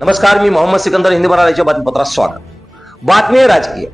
नमस्कार मी मोहम्मद सिकंदर हिंदी मराठीच्या बातमीपत्रात स्वागत. बातमी राजकीय.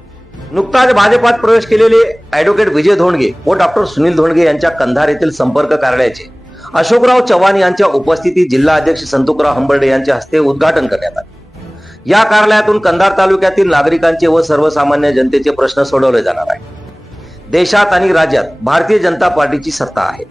नुकताच भाजपात प्रवेश केलेले ऍडव्होकेट विजय धोंडगे व डॉक्टर सुनील धोंडगे यांच्या कंधार येथील संपर्क कार्यालयाचे. अशोकराव चव्हाण यांच्या उपस्थितीत जिल्हा अध्यक्ष संतोकराव हंबर्डे यांच्या हस्ते उद्घाटन करण्यात आले. या कार्यालयातून कंधार तालुक्यातील नागरिकांचे व सर्वसामान्य जनतेचे प्रश्न सोडवले जाणार आहे देशात आणि राज्यात भारतीय जनता पार्टीची सत्ता आहे.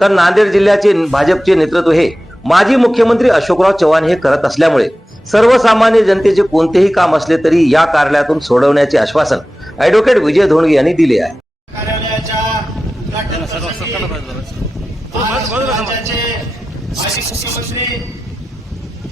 तर नांदेड जिल्ह्याचे भाजपचे नेतृत्व हे माजी मुख्यमंत्री अशोकराव चव्हाण हे करत असल्यामुळे सर्वसामान्य जनतेचे कोणतेही काम असले तरी या कार्यालयातून सोडवण्याचे आश्वासन ऍडव्होकेट विजय धोंडगे यांनी दिले आहे.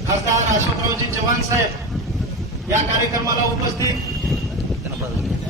खासदार अशोकरावजी चव्हाण साहेब या कार्यक्रमाला उपस्थित.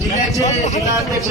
जिल्ह्याचे जिल्हाध्यक्ष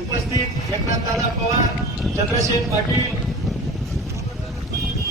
उपस्थित एकनाथ दादा पवार चंद्रशेख पाटील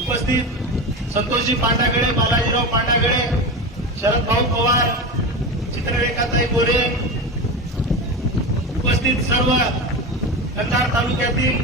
उपस्थित संतोषजी पांडागळे बालाजीराव पांडागळे शरद भाऊ पवार चित्ररेखाताई गोरे उपस्थित सर्व कंधार तालुक्यातील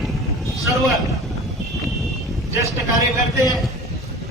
सर्व ज्येष्ठ कार्यकर्ते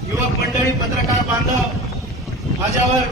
युवक मंडळी पत्रकार बांधव माझ्यावर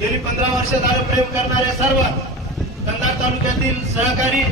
गेली पंधरा वर्ष झालं प्रेम करणारे सर्व कंधार तालुक्यातील सहकारी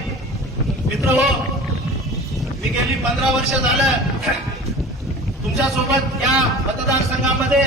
मित्र हो मी गेली पंधरा वर्ष झालं तुमच्यासोबत या मतदारसंघामध्ये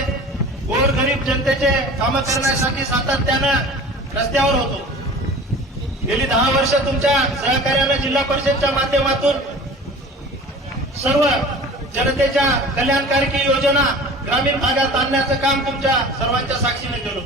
गोरगरीब जनतेचे कामं करण्यासाठी सातत्यानं रस्त्यावर होतो. गेली दहा वर्ष तुमच्या सहकार्यानं जिल्हा परिषदच्या माध्यमातून सर्व जनतेच्या कल्याणकारकी योजना ग्रामीण भागात आणण्याचं काम तुमच्या सर्वांच्या साक्षीने केलं.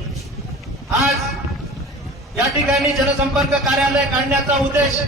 आज या ठिकाणी जनसंपर्क कार्यालय काढण्याचा उद्देश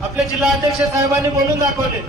आपले जिल्हा अध्यक्ष साहेबांनी बोलून दाखवले.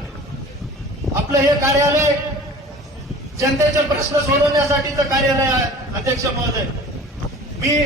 आपलं हे कार्यालय जनतेचे प्रश्न सोडवण्यासाठीचं कार्यालय आहे अध्यक्ष महोदय. मी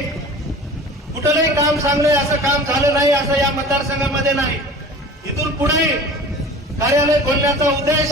कुठलंही काम सांगलंय असं काम झालं नाही असं या मतदारसंघामध्ये नाही. इथून पुढेही कार्यालय खोलण्याचा उद्देश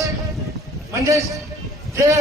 म्हणजे जे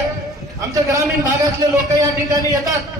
आमच्या ग्रामीण भागातले लोक या ठिकाणी येतात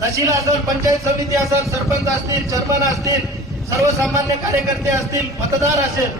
तहसील असेल पंचायत समिती असेल सरपंच असतील चेअरमन असतील सर्वसामान्य कार्यकर्ते असतील मतदार असेल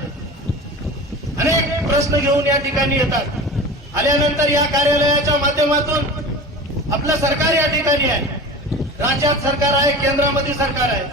अनेक प्रश्न घेऊन या ठिकाणी येतात. आल्यानंतर या कार्यालयाच्या माध्यमातून आपलं सरकार या ठिकाणी आहे. राज्यात सरकार आहे केंद्रामध्ये सरकार आहे.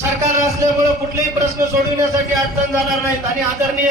सरकार असल्यामुळे कुठलेही प्रश्न सोडविण्यासाठी अडचण जाणार नाहीत आणि आदरणीय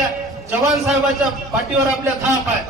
जवान साहेबाच्या पाठीवर आपल्या थाप आहे.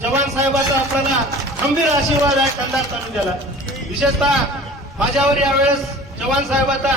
जवान साहेबाचा आपल्याला गंभीर आशीर्वाद आहे कंधार तालुक्याला विशेषतः माझ्यावर यावेळेस जवान साहेबाचा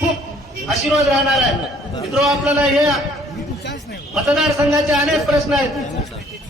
खूप आशीर्वाद राहणार आहे मित्र आपल्याला हे मतदारसंघाचे अनेक प्रश्न आहेत.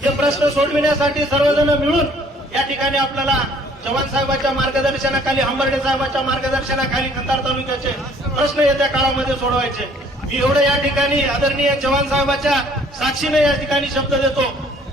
हे प्रश्न सोडविण्यासाठी सर्वजण मिळून या ठिकाणी आपल्याला चव्हाण साहेबांच्या मार्गदर्शनाखाली हंबर्डे साहेबांच्या मार्गदर्शनाखाली खतार तालुक्याचे प्रश्न येत्या काळामध्ये सोडवायचे. मी एवढं या ठिकाणी आदरणीय चव्हाण साहेबाच्या साक्षीने या ठिकाणी शब्द देतो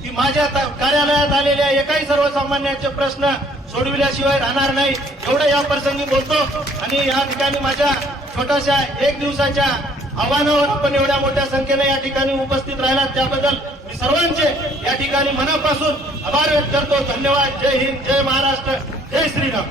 की माझ्या कार्यालयात आलेल्या एकाही सर्वसामान्यांचे प्रश्न सोडविल्याशिवाय राहणार नाही. एवढं या प्रसंगी बोलतो आणि या ठिकाणी माझ्या छोट्याशा एक दिवसाच्या आव्हानावर आपण एवढ्या मोठ्या संख्येने या ठिकाणी उपस्थित राहिलात. त्याबद्दल मी सर्वांचे या ठिकाणी मनापासून आभार व्यक्त करतो. धन्यवाद. जय हिंद जय महाराष्ट्र जय श्रीराम.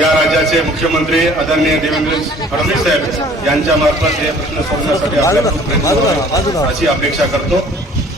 या राज्याचे मुख्यमंत्री आदरणीय देवेंद्र फडणवीस साहेब यांच्या मार्फत हे प्रश्न सोडवण्यासाठी अशी अपेक्षा करतो.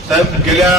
साहेब गेल्या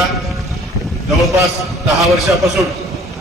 जवळपास दहा वर्षापासून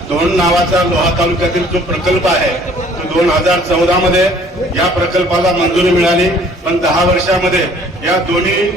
दोन नावाचा लोहा तालुक्यातील जो प्रकल्प आहे तो दोन हजार चौदा मध्ये या प्रकल्पाला मंजुरी मिळाली. पण दहा वर्षामध्ये या दोन्ही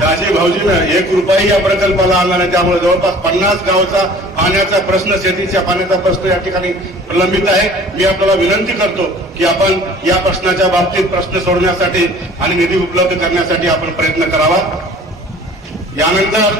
दाजी भाऊजीनं एक रुपयाही या प्रकल्पाला आणला नाही. त्यामुळे जवळपास पन्नास गावचा पाण्याचा प्रश्न शेतीच्या पाण्याचा प्रश्न या ठिकाणी प्रलंबित आहे. मी आपल्याला विनंती करतो की आपण या प्रश्नाच्या बाबतीत प्रश्न सोडण्यासाठी आणि निधी उपलब्ध करण्यासाठी आपण प्रयत्न करावा. यानंतर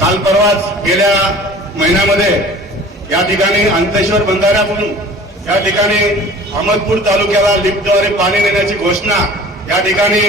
काल परवाच गेल्या महिन्यामध्ये या ठिकाणी अंतेश्वर बंधाऱ्यातून या ठिकाणी अहमदपूर तालुक्याला लिफ्टद्वारे पाणी नेण्याची घोषणा या ठिकाणी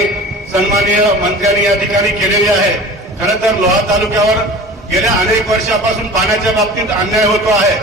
सन्माननीय मंत्र्यांनी या ठिकाणी केलेली आहे. खरं तर लोहा तालुक्यावर गेल्या अनेक वर्षापासून पाण्याच्या बाबतीत अन्याय होतो आहे.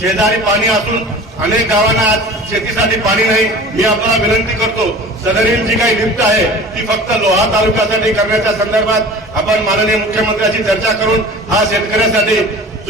शेजारी पाणी असून अनेक गावांना आज शेतीसाठी पाणी नाही मी आपल्याला विनंती करतो सदरील जी काही लिफ्ट आहे ती फक्त लोहा तालुक्यासाठी करण्याच्या संदर्भात आपण माननीय मुख्यमंत्र्यांशी चर्चा करून हा शेतकऱ्यांसाठी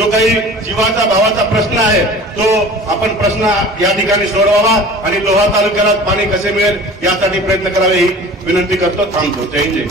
जो काही जीवाचा भावाचा प्रश्न आहे तो आपण प्रश्न या ठिकाणी सोडवावा आणि लोहा तालुक्याला पाणी कसे मिळेल यासाठी प्रयत्न करावे ही विनंती करतो. थांबतो. जय जय